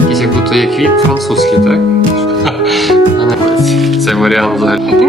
Якийсь як будто є квіт французький, так? Це варіант взагалі.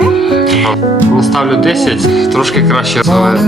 Наставлю 10, трошки краще. але.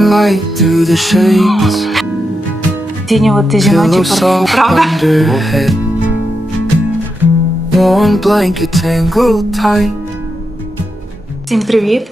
Оцінювати жіночі парфуми. Правда? Всім привіт!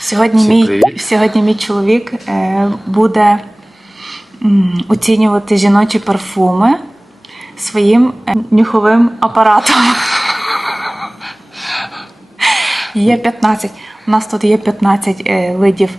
Сьогодні, Всім мій, привіт. сьогодні мій чоловік е, буде м, оцінювати жіночі парфуми своїм е, нюховим апаратом. Є 15. У нас тут є 15 е, видів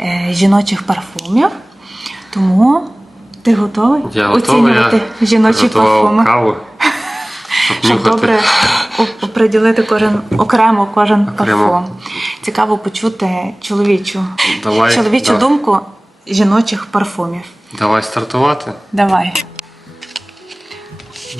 е, жіночих парфумів. Тому ти готовий Я готовий, оцінювати я жіночі парфуми? каву. Щоб Щоб добре оприділити кожен окремо кожен Окремо. парфум. Цікаво почути чоловічу, Давай, чоловічу давай. думку жіночих парфумів. Давай стартувати. Давай.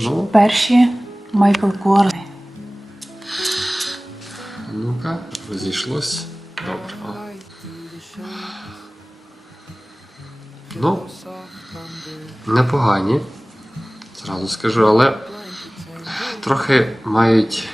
Ну, Перші Майкл Корс. ну-ка, розійшлось. Добре. О. Ну, непогані, зразу скажу, але трохи мають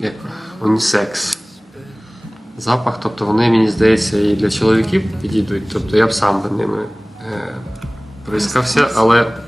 як унісекс. Запах, тобто вони, мені здається, і для чоловіків підійдуть. Тобто я б сам би ними е, прискався, але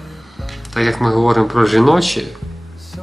так як ми говоримо про жіночі,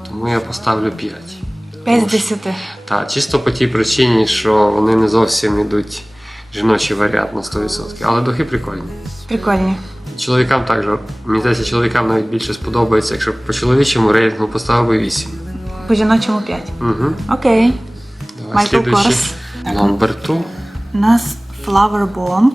тому я поставлю 5. 5 з 10. Та чисто по тій причині, що вони не зовсім йдуть жіночий варіант на 100%. Але духи прикольні. Прикольні. Чоловікам також, мені здається, чоловікам навіть більше сподобається, якщо по чоловічому рейтингу поставив би 8. По жіночому 5. Угу. Окей. Давай Майкл слідуючий. Корс. Номер 2. У нас Flower Bomb.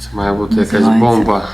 Це має бути якась Називається. бомба.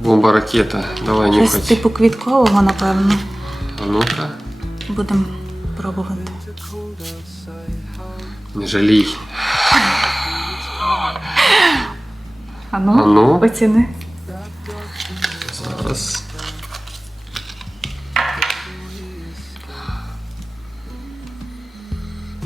Бомба ракета. Давай Щось нюхать. типу квіткового, напевно. А ну-ка. Будемо пробувати. Не жалій. А ну, А ну? оціни. Зараз.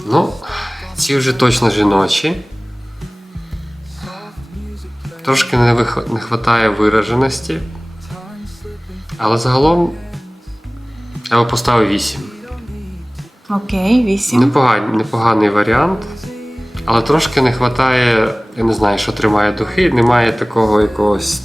Ну, ці вже точно жіночі. Трошки не, вих... не вистачає вираженості. Але загалом я би поставив 8. Окей, 8. Непоганий, непоганий варіант. Але трошки не вистачає, я не знаю, що тримає духи, немає такого якогось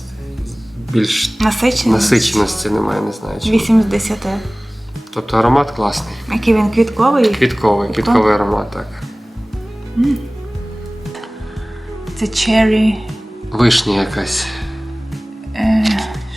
більш Насичений. насиченості, немає, не знаю. Чому. 8 з 10. Тобто аромат класний. Який він квітковий? Квітковий, квітковий аромат, так. Це черрі. Вишня якась. Е,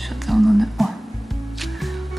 що це воно не. О.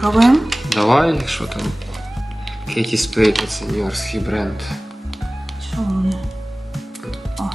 Пробуємо. Давай, що там? Кеті Спейт, це нью-йоркський бренд. Що воно не? О, О,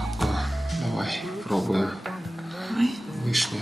давай, пробуємо. давай. Вишня.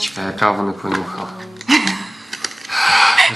Чекай, яка не понюхав.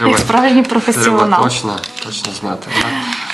Як справжній треба професіонал. точно, точно знати. У нас-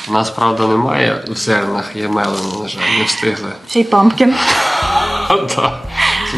У нас, правда, немає в зернах, є мелено, на жаль, не встигли. Ще й пампкін. Так.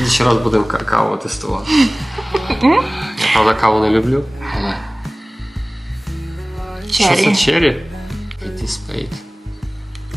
Ще раз будемо ка- каву тестувати. Я правда каву не люблю, але. Що це Черрі. Кеті Спейт.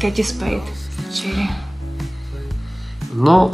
Кеті Спейд. Черрі. Ну.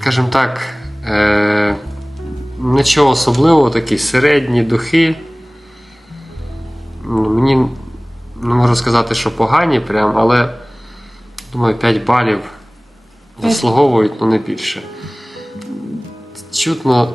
Скажімо так, е, нічого особливого, такі середні духи. Ну, мені не можу сказати, що погані, прям, але думаю, 5 балів заслуговують, ну не більше. Чутно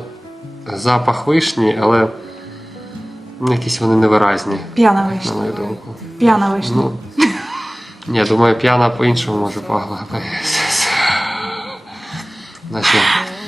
запах вишні, але якісь вони невиразні, П'яна на вишня. мою думку. П'яна вишня. Ну, ні, думаю, п'яна по-іншому може пахла. Наче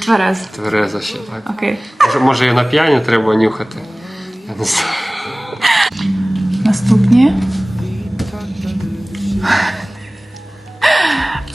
Тверез. твереза ще так. Окей. Може, може і на п'яні треба нюхати. Я не знаю. Наступні.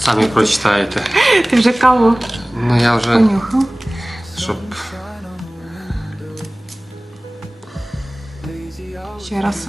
Самі прочитаєте. Ти вже каву Ну я вже, понюхав. щоб. Ще раз.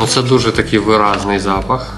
Ну, це дуже такий виразний запах.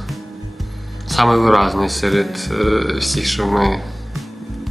Саме виразний серед е, всіх, що ми.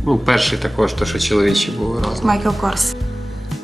Ну, перший також, то, що чоловічий був виразний. Майкл Корс.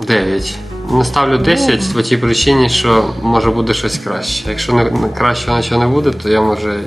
Дев'ять. не ставлю 10 по тій причині, що може буде щось краще. Якщо не, не краще нічого не буде, то я може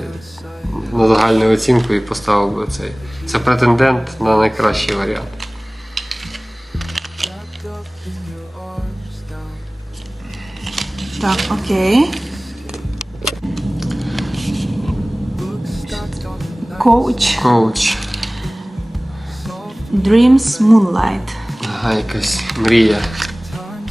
на загальну оцінку і поставив би цей. Це претендент на найкращий варіант. Так, окей. Coach Коуч. Dreams Moonlight. Ага, якась мрія.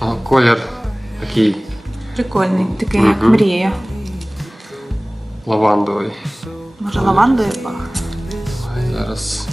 О, колір такий Прикольний, такий як мрія. лавандовий. Може лавандою пахне? Зараз.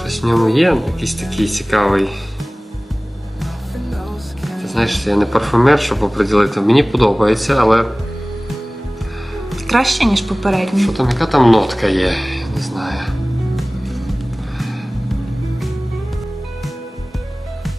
Щось в ньому є, якийсь такий цікавий. Ти знаєш, я не парфюмер, щоб оприділити. Мені подобається, але Краще, ніж попередній. що там, яка там нотка є, я не знаю.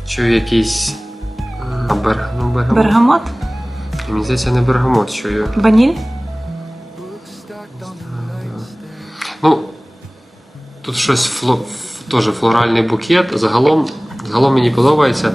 Чую якийсь. А, берг... ну, бергамот. Бергамот? Мені здається, не бергамот чую. Ваніль? Ну, тут щось фло, теж флоральний букет. Загалом, загалом мені подобається.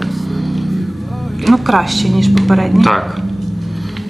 Ну, краще, ніж попередній. Так.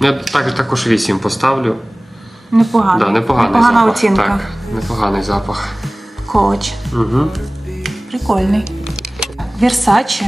Я так, також 8 поставлю. Непоганий. Да, непоганий Непогана запах. оцінка. Так, непоганий запах. Коч. Угу. Прикольний. Версачі.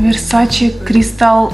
Versace Крістал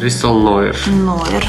Crystal Noir. Noir.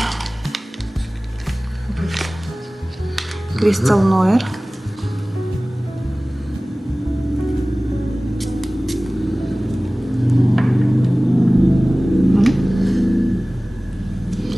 Crystal Noir.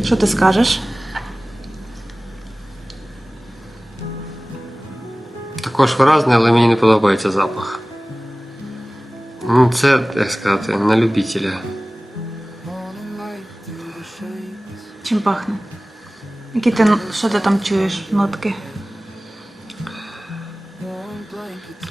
Що ти скажеш? Також виразний, але мені не подобається запах. Ну, це, як сказати, на любителя. Чим пахне? Які ти, що ти там чуєш? Нотки?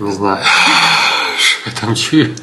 Не знаю, що я там чую.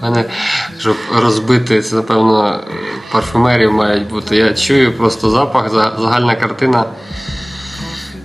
У мене, щоб розбити, це, напевно, парфумерів мають бути. Я чую просто запах, загальна картина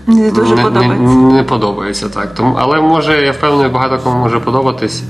Мені дуже не, подобається. Не, не подобається так. Тому, але може, я впевнений, багато кому може подобатись.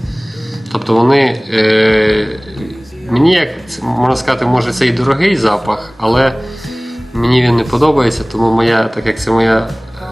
Тобто вони. Е, мені, як можна сказати, може це і дорогий запах, але мені він не подобається, тому моя, так як це моя е,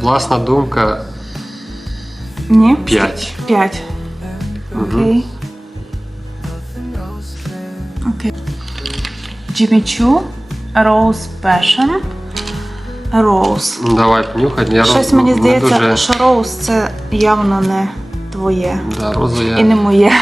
власна думка Ні? 5. П'ять. Окей. Окей. Jimmy Choo, Rose Passion. Rose. Давай понюхати. Я Щось роз- мені не здається, дуже, що Rose це явно не твоє. да, розу я І не моє.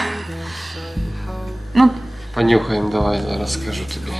Ну, понюхаємо, давай зараз скажу тобі.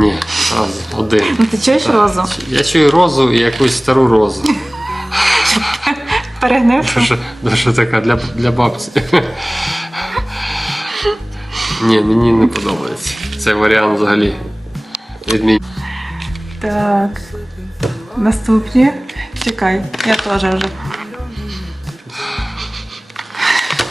Ні, зразу, один. ну ти чуєш розу? Я чую розу і якусь стару розу. Перегнивши? Дуже, дуже така для, для бабці. Ні, мені не подобається. Цей варіант взагалі відмінь. Так. Наступні. Чекай, я теж вже.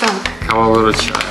Так, Кава виручає.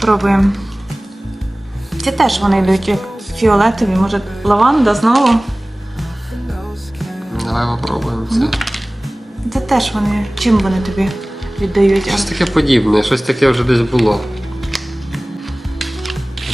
пробуємо. Ці теж вони йдуть як фіолетові, може лаванда знову. Давай попробуємо це. Це теж вони. Чим вони тобі віддають? Щось таке подібне, щось таке вже десь було.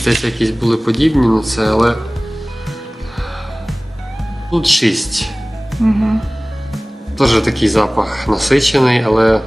Десь якісь були подібні на це, але. Тут шість. Угу. Теж такий запах насичений, але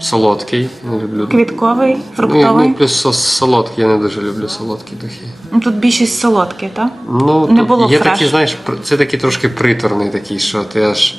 солодкий. Не люблю. Квітковий, Ну, фруктовий. ну, плюс солодкий, я не дуже люблю солодкі духи. Ну, Тут більшість солодкі, так? Ну, Не тут було є такі, знаєш, це такий трошки приторний такий, що ти аж,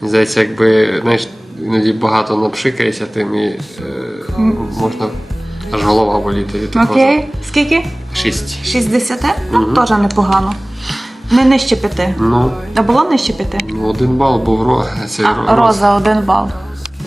мені здається, якби, знаєш, іноді багато напшикаєшся тим і е, можна аж голова боліти від такого. Окей. Скільки? Шість. 60? Ну, теж непогано. Не нижче п'яти. Ну, А було нижче п'яти? ну, один бал був ро... цей А, ро- роза один бал.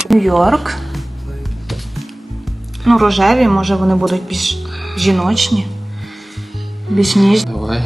Нью-Йорк. Ну, рожеві, може вони будуть більш жіночні, більш ніжні, Давай.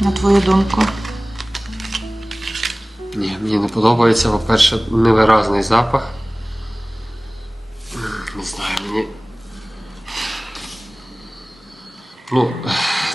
на твою думку. Ні, мені не подобається, по-перше, невиразний запах. Не знаю, мені. Ну,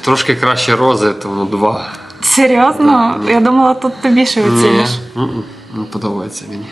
Трошки краще рози, тому два. Серйозно? Я думала, тут ти більше оціниш. Ні, не подобається мені.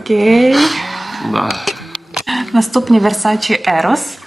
Окей. Да. Наступні Versace Eros.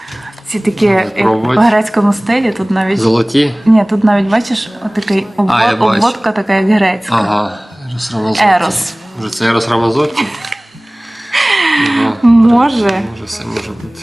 Ці такі як в грецькому стилі. Тут навіть Золоті. ні, тут навіть бачиш, отакий обвод, обводка така як грецька. Ага. Ерос. Може це Ерос Рамазотті? Може, Може все може бути.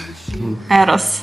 Ерос.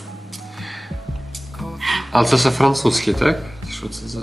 А це все французький, так? Що це за.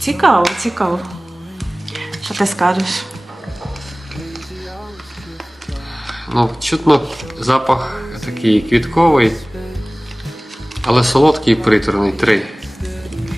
Цікаво, цікаво. Що ти скажеш? Ну, чутно запах такий квітковий, але солодкий і приторний. Три.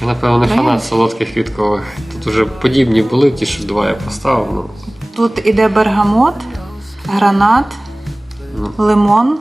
Я, напевно, не фанат солодких квіткових. Тут уже подібні були, ті, що два я поставив. Ну, Тут іде бергамот, гранат, Ну. лимон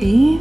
і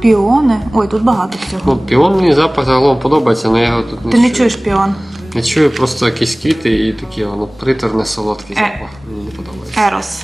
піони. Ой, тут багато всього. ну, піон мені запах загалом подобається, але я його тут не Ти чую. не чуєш піон? Не чую просто якісь квіти і такі воно приторне солодкий Е. запах. Мені не подобається. Ерос.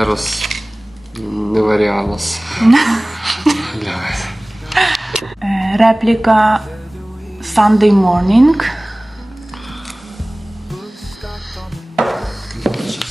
Ерос Неваріанос. Гляньте. Е, Репліка Sunday Morning.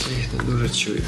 Я їх не дуже чую.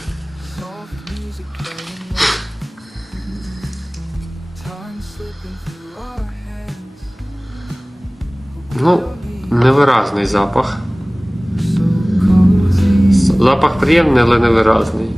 Ну, невиразний запах. Запах приємний, але невиразний.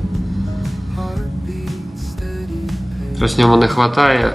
Щось в ньому не вистачає.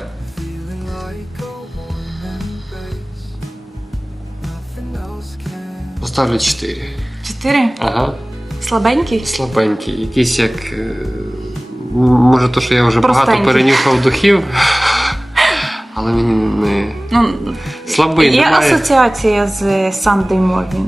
Поставлю 4. Чотири. Ага. Слабенький. Слабенький, якийсь як. е, Може, то, що я вже багато Простенький. перенюхав духів, але мені не. Ну, Слабий, є немає. асоціація з Sunday Morning.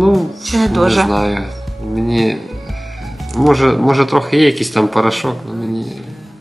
Ну, Чи не дуже? знаю. Мені. Може, може трохи є якийсь там порошок, але мені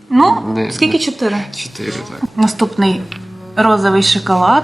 Ну, Не- скільки не. чотири? 4 так. Наступний розовий шоколад.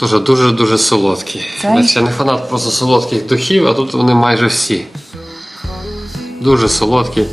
Теж дуже-дуже солодкі. Цей? Я не фанат просто солодких духів, а тут вони майже всі. Дуже солодкі.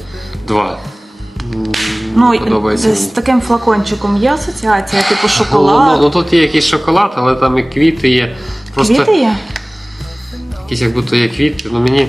Два. Ну, подобається з мені. таким флакончиком є асоціація, типу Ну, шоколад. ну, ну тут є якийсь шоколад, але там і квіти є. Просто Квіти є? якісь як будто є квіти. Ну мені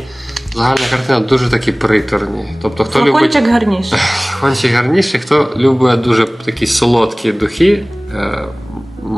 загальна картина дуже такі приторні. Тобто, хто любить Флакончик гарніше. флакончик гарніший, хто любить дуже такі солодкі духи,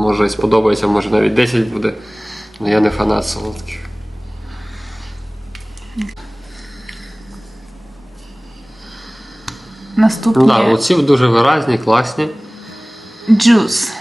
може сподобається, може навіть 10 буде. Але я не фанат солодких. Наступні Ну, да, оці дуже виразні, класні. Juice.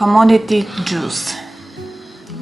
Commodity Juice.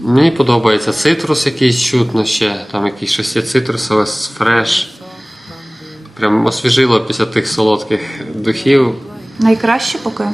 Мені подобається цитрус якийсь чутно ще, там якийсь щось є цитрусове, фреш. Прям освіжило після тих солодких духів. Найкраще поки.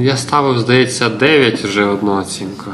Я ставив, здається, 9 вже одну оцінку.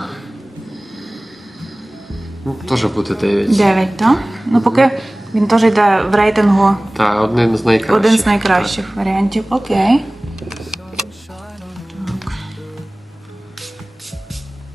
Ну, теж буде 9. 9, так? Ну поки він теж йде в рейтингу Так, один з найкращих. один з найкращих варіантів. Окей.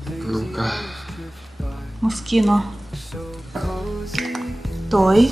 Так, ну-ка. Москіно. Той.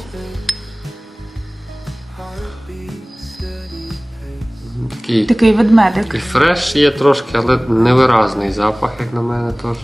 Такий, Такий ведмедик. такий фреш є трошки, але невиразний запах, як на мене теж.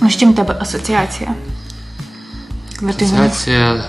Ну, з чим в тебе асоціація? Коли ти Асоціація.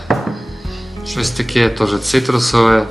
Щось таке теж цитрусове.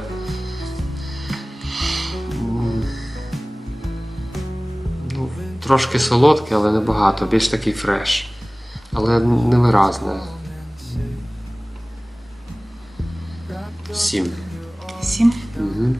М, Ну, трошки солодке, але не багато, більш такий фреш. Але невиразне. Сім. Сім. Угу.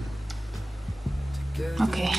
Окей.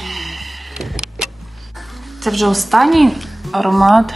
Це вже останній аромат.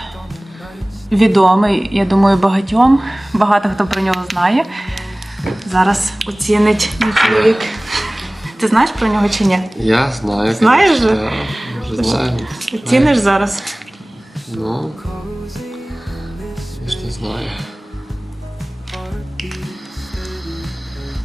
Відомий, я думаю, багатьом. Багато хто про нього знає. Зараз оцінить мій чоловік. Ти знаєш про нього чи ні? Я знаю. Знаєш же? Я вже знаю. Оціниш зараз. Ну, я ж не знаю.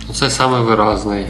Ну, Це саме виразний.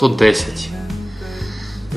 Тут 10.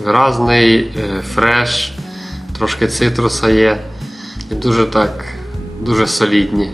Виразний, е, фреш, трошки цитруса є. І дуже так, дуже солідні.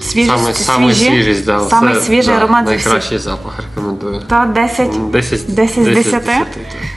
свіжість, Саме, саме свіжі. свіжість, да, Саме це, свіжий да, аромат зі всіх. Найкращий запах рекомендую. Та 10, 10, 10 з 10. так.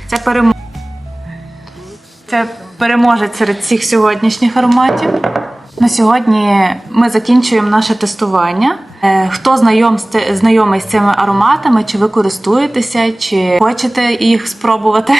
Це перем... Це переможець серед всіх сьогоднішніх ароматів. На сьогодні ми закінчуємо наше тестування. Е, Хто знайом знайомий з цими ароматами, чи ви користуєтеся, чи хочете їх спробувати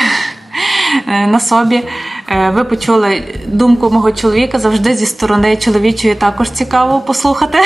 е, на собі? Е, Ви почули думку мого чоловіка завжди зі сторони чоловічої також цікаво послухати.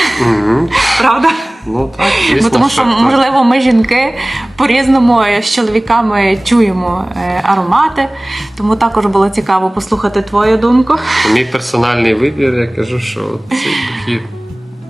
Правда? Ну так, Бо тому що, так. можливо, ми жінки по-різному з чоловіками чуємо е, аромати, тому також було цікаво послухати твою думку. Мій персональний вибір, я кажу, що ці духи,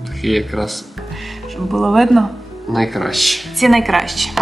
духи якраз Щоб було видно. найкращі. Ці найкращі.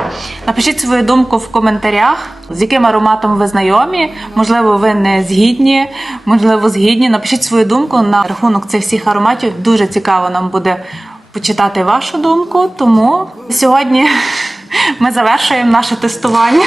Напишіть свою думку в коментарях, з яким ароматом ви знайомі. Можливо, ви не згідні, можливо, згідні. Напишіть свою думку на рахунок цих всіх ароматів. Дуже цікаво нам буде почитати вашу думку. Тому сьогодні ми завершуємо наше тестування.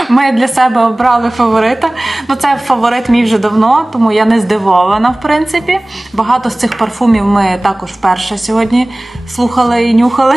Ми для себе обрали фаворита. Ну, це фаворит мій вже давно, тому я не здивована, в принципі. Багато з цих парфумів ми також вперше сьогодні слухали і нюхали.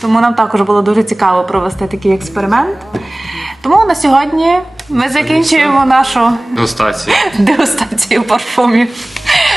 Тому нам також було дуже цікаво провести такий експеримент. Тому на сьогодні ми закінчуємо нашу Дегустація. дегустацію парфумів.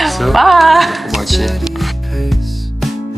Все. Па! Побачення.